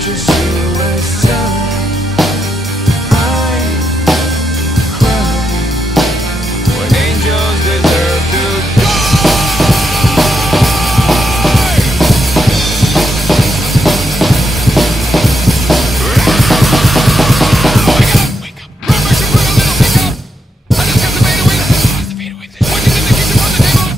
Just a suicide